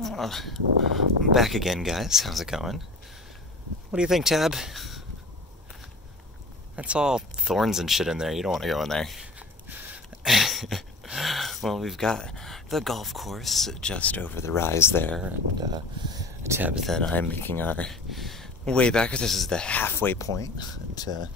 I'm back again, guys. How's it going? What do you think, Tab? That's all thorns and shit in there. You don't want to go in there. well, we've got the golf course just over the rise there, and uh, Tabitha and I making our way back. This is the halfway point to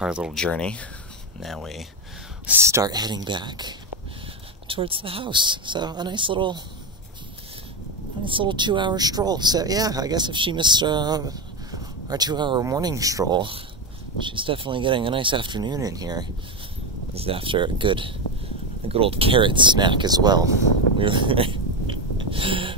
our little journey. Now we start heading back towards the house. So a nice little, nice little two-hour stroll. So yeah, I guess if she missed uh, our two-hour morning stroll, she's definitely getting a nice afternoon in here. This is after a good, a good old carrot snack as well. We were,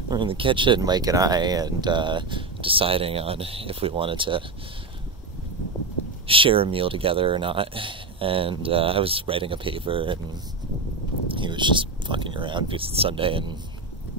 we were in the kitchen, Mike and I, and uh, deciding on if we wanted to share a meal together or not. And uh, I was writing a paper, and he was just fucking around because it's Sunday, and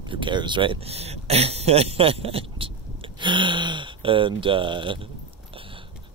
who cares, right? and uh,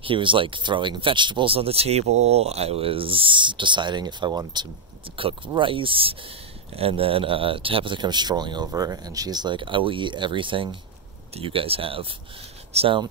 he was like throwing vegetables on the table. I was deciding if I wanted to cook rice. And then uh, Tabitha comes strolling over, and she's like, I will eat everything that you guys have. So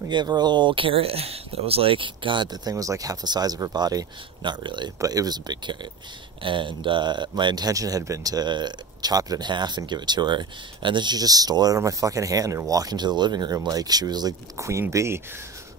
we gave her a little carrot that was like, God, that thing was like half the size of her body. Not really, but it was a big carrot. And uh, my intention had been to chop it in half and give it to her. And then she just stole it out of my fucking hand and walked into the living room like she was like Queen Bee.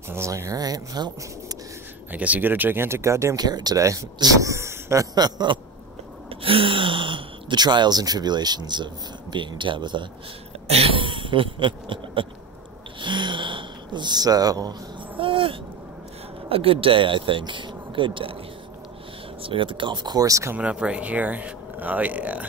I was like, all right, well, I guess you get a gigantic goddamn carrot today. the trials and tribulations of being Tabitha. so, eh, a good day, I think. A good day. So we got the golf course coming up right here. Oh yeah,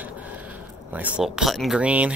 nice little putting green.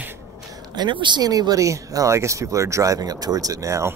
I never see anybody. Oh, I guess people are driving up towards it now,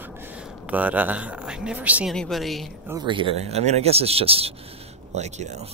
but uh, I never see anybody over here. I mean, I guess it's just like you know,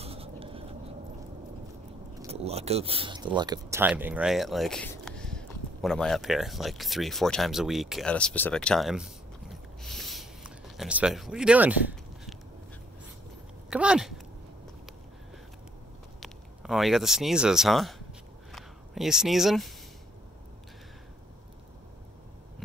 the luck of the luck of timing, right? Like, when am I up here? Like three, four times a week at a specific time. And especially, what are you doing? Come on. Oh, you got the sneezes, huh? Are you sneezing?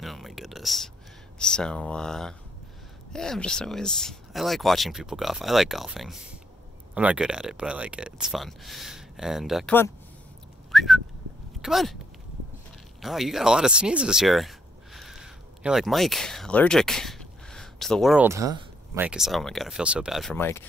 Oh my goodness. So, uh, yeah, I'm just always, I like watching people golf. I like golfing. I'm not good at it, but I like it. It's fun. And, uh, come on. Come on. Oh, you got a lot of sneezes here. You're like Mike, allergic to the world, huh? Mike is, oh my god, I feel so bad for Mike.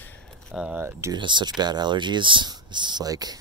Uh, dude has such bad allergies. It's like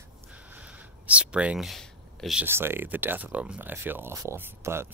spring is just like the death of him. I feel awful. But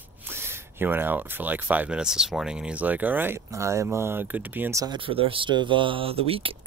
he went out for like five minutes this morning and he's like, all right, I'm uh, good to be inside for the rest of uh, the week.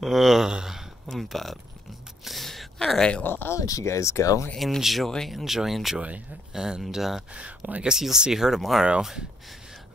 but all right, well, I'll let you guys go. Enjoy, enjoy, enjoy. And, uh, well, I guess you'll see her tomorrow.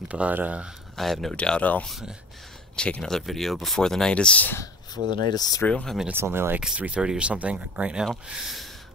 But, uh, I have no doubt I'll take another video before the night is before the night is through. I mean, it's only like 3:30 or something right now.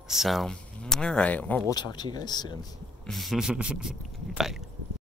So, all right. Well, we'll talk to you guys soon. Bye.